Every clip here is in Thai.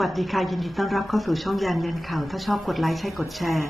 วัสดีค่ะ ยินดีต้อนรับเข้าสู่ช่องยานยันข่าว ถ้าชอบกดไลค์ใช่กดแชร์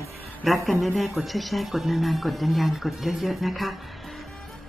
รักกันแน่ๆ กดแช่แช่ๆกดนานๆ กดยันยันกดเยอะๆนะคะ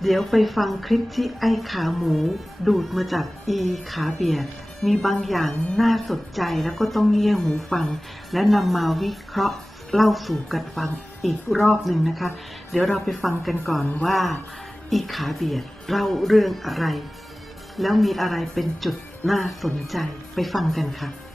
เดี๋ยวไปฟังคลิปที่ไอ้ขาหมู ดูดมาจากอีขาเบียด มีบางอย่างน่าสนใจแล้วก็ต้องเงี่ยหูฟัง และนำมาวิเคราะห์เล่าสู่กันฟังอีกรอบหนึ่งนะคะ เดี๋ยวเราไปฟังกันก่อนว่าอีขาเบียดเล่าเรื่องอะไร แล้วมีอะไรเป็นจุดน่าสนใจไปฟังกันค่ะ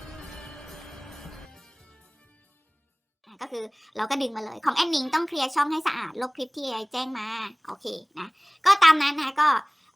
คือ เราก็ดึงมาเลยของแอนนิงต้องเคลียร์ช่องให้สะอาดลบคลิปที่ AI แจ้งมาโอเคนะก็ตามนั้นนะก็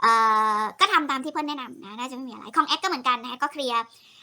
เอ่อก็ทำตามที่เพื่อนแนะนำนะน่าจะไม่มีอะไรของแอดก็เหมือนกันนะก็เคลียร์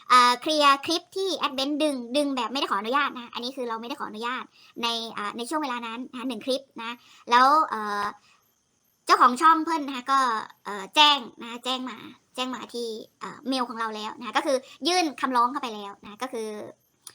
เอ่อเคลียร์คลิปที่แอดเบนดึงดึงแบบไม่ได้ขออนุญาตนะอันนี้คือเราไม่ได้ขออนุญาตในอ่าในช่วงเวลานั้นนะหนึ่งคลิปนะแล้วเอ่อเจ้าของช่องเพื่อนนะคะก็เอ่อแจ้งนะแจ้งมา แจ้งมาที่เอ่อเมลของเราแล้วนะก็คือยื่นคำร้องเข้าไปแล้วนะก็คือ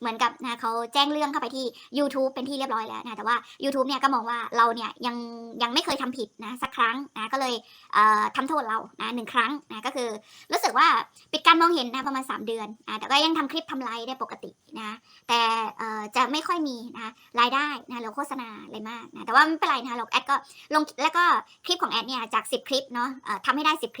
เหมือนกับนะเขาแจ้งเรื่องเข้าไปที่ YouTube เป็นที่เรียบร้อยแล้วนะแต่ว่า YouTube เนี่ยก็มองว่าเราเนี่ยยังยังไม่เคยทำผิดนะสักครั้งนะก็เลยเอ่อทำโทษเรานะหนึ่งครั้งนะก็คือรู้สึกว่าปิดการมองเห็นนะประมาณ 3 เดือนนะแต่ก็ยังทำคลิปทำไลฟ์ได้ปกตินะแต่เอ่อจะไม่ค่อยมีนะรายได้นะเราโฆษณาอะไรมากนะแต่ว่าไม่เป็นไรนะเราแอดก็ลงแล้วก็คลิปของแอดเนี่ยจาก 10 คลิปเนาะทำให้ได้ 10 ค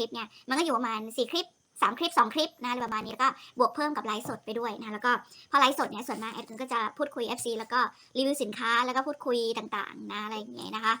ลิปเนี่ยมันก็อยู่ประมาณ4คลิป 3 คลิป 2 คลิปนะอะไรประมาณนี้แล้วก็บวกเพิ่มกับไลฟ์สดไปด้วยนะแล้วก็พอไลฟ์สดเนี่ยส่วนมากแอดก็จะพูดคุย FC แล้วก็รีวิวสินค้าแล้วก็พูดคุยต่างๆนะอะไรอย่างเงี้ยนะคะ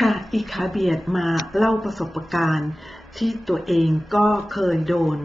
ค่ะอีขาเบียดมาเล่าประสบการณ์ที่ตัวเองก็เคยโดน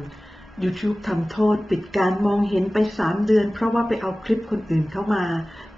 YouTube ทำโทษปิดการมองเห็นไป 3 เดือน เพราะว่าไปเอาคลิปคนอื่นเข้ามา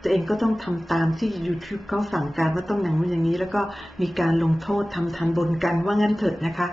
ตัวเองก็ต้องทำตามที่ YouTube เขาสั่งการว่าต้องอย่างนู้นอย่างนี้ แล้วก็มีการลงโทษทำทันบนกันว่างั้นเถิดนะคะ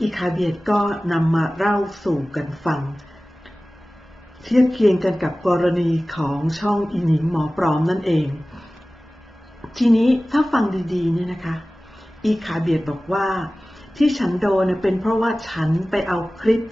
อีคาเบียดก็นำมาเล่าสู่กันฟัง เทียบเคียงกันกับกรณีของช่องอีหนิงหมอปลอมนั่นเอง ทีนี้ถ้าฟังดีๆเนี่ยนะคะ อีขาเบียดบอกว่าที่ฉันโดนเนี่ยเป็นเพราะว่าฉันไปเอาคลิป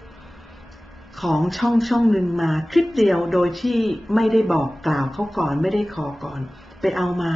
ของช่องช่องหนึ่งมาคลิปเดียวโดยที่ไม่ได้บอกกล่าวเขาก่อนไม่ได้ขอก่อน ไปเอามา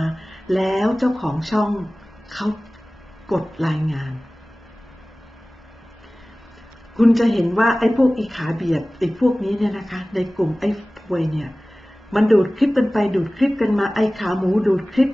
แล้วเจ้าของช่องเขากดรายงาน คุณจะเห็นว่าไอ้พวกอีขาเบียดไอ้พวกนี้เนี่ยนะคะ ในกลุ่มไอ้พวยเนี่ย มันดูดคลิปกันไปดูดคลิปกันมาไอ้ขาหมูดูดคลิป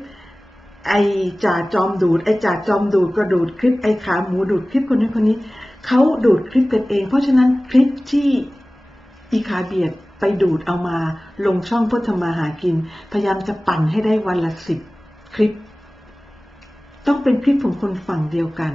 ไอ้จ่าจอมดูด ไอ้จ่าจอมดูดก็ดูดคลิปไอ้ขาหมูดูดคลิปคนนี้คนนี้เขาดูดคลิปกันเอง เพราะฉะนั้นคลิปที่อีขาเบียดไปดูดเอามาลงช่องพื่อทำมาหากิน พยายามจะปั่นให้ได้วันละสิบคลิป ต้องเป็นคลิปของคนฝั่งเดียวกัน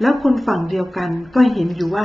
แล้วคนฝั่งเดียวกันก็เห็นอยู่ว่า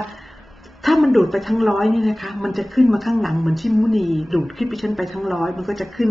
ถ้ามันดูดไปทั้งร้อยนี่นะคะ มันจะขึ้นมาข้างหลังเหมือนที่มุนีดูดคลิปไปฉันไปทั้งร้อยมันก็จะขึ้น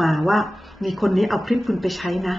มาว่ามีคนนี้เอาคลิปคุณไปใช้นะ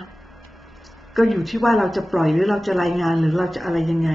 ก็อยู่ที่ว่าเราจะปล่อยหรือเราจะรายงานหรือเราจะอะไรยังไง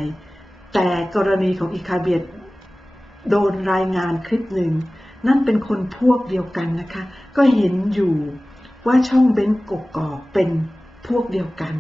แต่กรณีของอีคาเบียดโดนรายงานคลิปหนึ่งนั่นเป็นคนพวกเดียวกันนะคะ ก็เห็นอยู่ว่าช่องเบนกกอกเป็นพวกเดียวกัน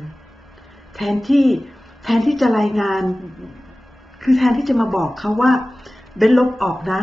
แทนที่แทนที่จะรายงาน คือแทนที่จะมาบอกเขาว่าเบนลบออกนะ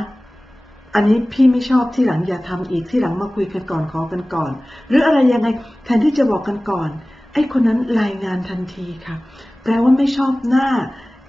อันนี้พี่ไม่ชอบที่หลังอย่าทำอีกที่หลังมาคุยกันก่อนขอกันก่อน หรืออะไรยังไงแทนที่จะบอกกันก่อน ไอ้คนนั้นรายงานทันทีค่ะ แปลว่าไม่ชอบหน้า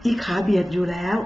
อีขาเบียดอยู่แล้ว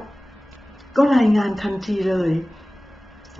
ก็รายงานทันทีเลย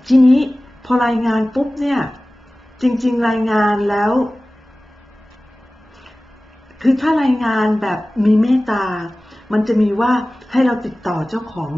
ทีนี้พอรายงานปุ๊บเนี่ย จริง ๆ รายงานแล้ว คือถ้ารายงานแบบมีเมตตา มันจะมีว่าให้เราติดต่อเจ้าของ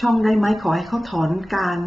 ช่องได้ไหมขอให้เขาถอนการ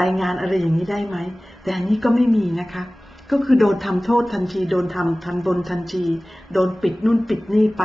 รายงานอะไรอย่างนี้ได้ไหม แต่อันนี้ก็ไม่มีนะคะ ก็คือโดนทำโทษทันทีโดนทำทันบนทันที โดนปิดนู่นปิดนี่ไป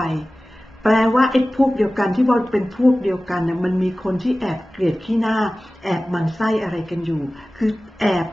แปลว่าไอ้พวกเดียวกันที่ว่าเป็นพวกเดียวกันเนี่ยมันมีคนที่แอบเกลียดขี้หน้า แอบมันไส้อะไรกันอยู่ คือแอบ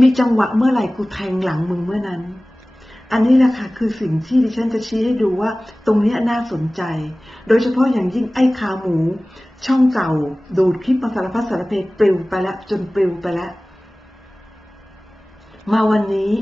มีจังหวะเมื่อไหร่กูแทงหลังมึงเมื่อนั้น อันนี้แหละค่ะคือสิ่งที่ดิฉันจะชี้ให้ดูว่า ตรงนี้น่าสนใจ โดยเฉพาะอย่างยิ่งไอ้ขาหมู ช่องเก่า ดูดคลิปมาสารพัดสารเพปลิวไปแล้วจนปลิวไปแล้วมาวันนี้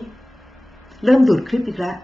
เริ่มดูดคลิปอีกแล้ว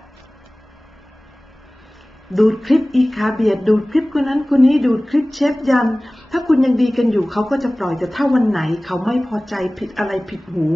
ดูดคลิปอีคาเบียด ดูดคลิปคนนั้นคนนี้ดูดคลิปเชฟยัน ถ้าคุณยังดีกันอยู่เขาก็จะปล่อยแต่ถ้าวันไหนเขาไม่พอใจผิดอะไรผิดหู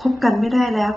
คบกันไม่ได้แล้ว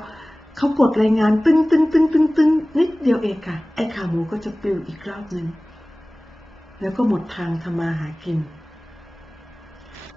เขากดรายงานตึ้งตึ้งตึ้งตึ้งตึ้งนิดเดียวเองค่ะ ไอ้ขาหมูก็จะปิวอีกรอบหนึ่ง แล้วก็หมดทางทำมาหากิน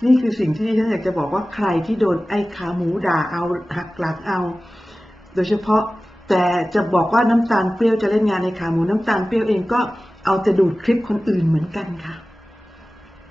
นี่คือสิ่งที่ฉันอยากจะบอกว่าใครที่โดนไอ้ขาหมูด่าเอาหักหลังเอา โดยเฉพาะแต่จะบอกว่าน้ำตาลเปรี้ยวจะเล่นงานในขาหมูน้ำตาลเปรี้ยวเองก็เอาจะดูดคลิปคนอื่นเหมือนกันค่ะ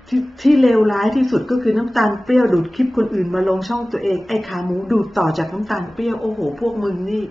ที่ที่เลวร้ายที่สุดก็คือน้ำตาลเปรี้ยวดูดคลิปคนอื่นมาลงช่องตัวเองไอ้ขาหมูดูดต่อจากน้ำตาลเปรี้ยวโอ้โห พวกมึงนี่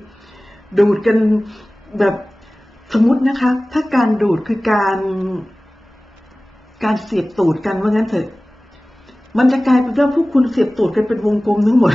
ดูดกันแบบสมมตินะคะ ถ้าการดูดคือการการเสียบตูดกันว่างั้นเถอะ มันจะกลายเป็นว่าพวกคุณเสียบตูดกันเป็นวงกลมทั้งหมด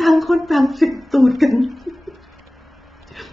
ต่างคนต่างเสียบตูดกัน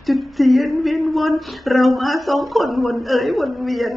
จุดเทียนเวียนวน เรามาสองคนวนเอ๋ยวนเวียน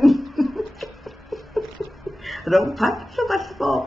ลมพัดสะบัดสะบอก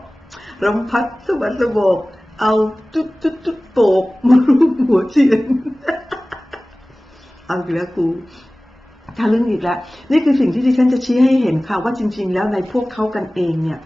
ลมพัดสะบัดสะบอกเอาจุดจุดจุดโปกมารูปหัวเทียนเอาอีกแล้วกูทะลึ่งอีกแล้ว นี่คือสิ่งที่ดิฉันจะชี้ให้เห็นค่ะ ว่าจริง ๆ แล้วในพวกเขากันเองเนี่ย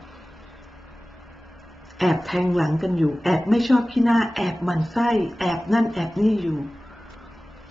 แอบแทงหลังกันอยู่ แอบไม่ชอบขี้หน้า แอบมันไส้ แอบนั่นแอบนี่อยู่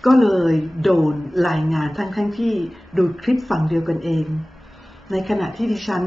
ก็เลยโดนรายงานทั้งทั้งๆที่ดูคลิปฝั่งเดียวกันเอง ในขณะที่ดิฉัน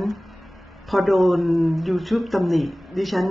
พอโดน YouTube ตำหนิดิฉัน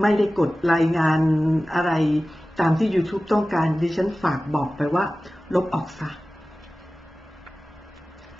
ไม่ได้กดรายงานอะไรตามที่ YouTube ต้องการดิฉันฝากบอกไปว่า ลบออกซะ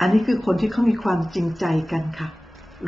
อันนี้คือคนที่เขามีความจริงใจกันค่ะ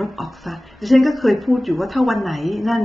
ลบออกซะ ดิฉันก็เคยพูดอยู่ว่าถ้าวันไหนนั่น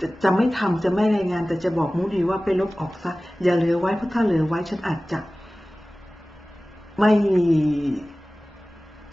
จะจะไม่ทำจะไม่รายงาน แต่จะบอกมูดีว่าไปลบออกซะอย่าเหลือไว้เพราะถ้าเหลือไว้ฉันอาจจะ ไม่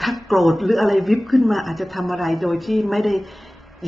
ถ้าโกรธหรืออะไรวิบขึ้นมา อาจจะทำอะไรโดยที่ไม่ได้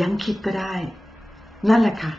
ยั้งคิดก็ได้ นั่นแหละค่ะ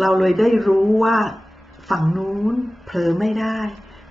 เราเลยได้รู้ว่าฝั่งนู้นเผลอไม่ได้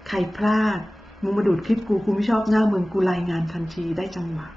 ใครพลาดมึงมาดูดคลิปกูกูไม่ชอบหน้ามึงกูรายงานทันทีได้จังหวะ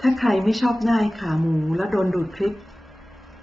ถ้าใครไม่ชอบหน้าขาหมูแล้วโดนดูดคลิป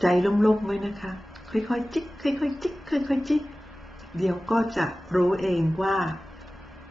ใจล่มๆไว้นะคะ ค่อยๆจิกค่อยๆจิกค่อยๆจิกเดี๋ยวก็จะรู้เองว่า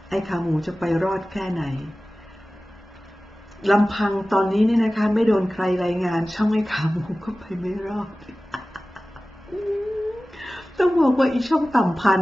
ไอ้ขาหมูจะไปรอดแค่ไหนลำพังตอนนี้เนี่ยนะคะ ไม่โดนใครรายงาน ช่องไอ้ขาหมูก็ไปไม่รอดต้องบอกว่าอีช่องต่ำพัน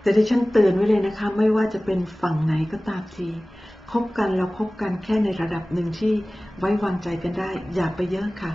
แต่ที่ฉันเตือนไว้เลยนะคะ ไม่ว่าจะเป็นฝั่งไหนก็ตามที คบกันเราคบกันแค่ในระดับหนึ่งที่ไว้วางใจกันได้ อย่าไปเยอะค่ะ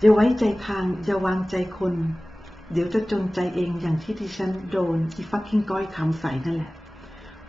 อย่าไว้ใจทางอย่าวางใจคน เดี๋ยวจะจนใจเองอย่างที่ดิฉันโดนอีฟักกิ้งก้อยคำใส่นั่นแหละ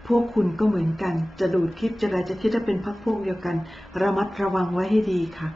พวกคุณก็เหมือนกัน จะดูดคลิปจะอะไรจะคิดว่าเป็นพักพวกเดียวกัน ระมัดระวังไว้ให้ดีค่ะ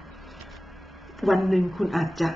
วันหนึ่งคุณอาจจะ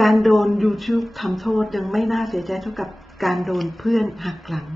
การโดน YouTube ทำโทษยังไม่น่าเสียใจเท่ากับการโดนเพื่อนหักหลัง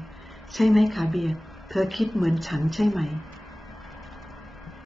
ใช่ไหมคะเบียร์ เธอคิดเหมือนฉันใช่ไหม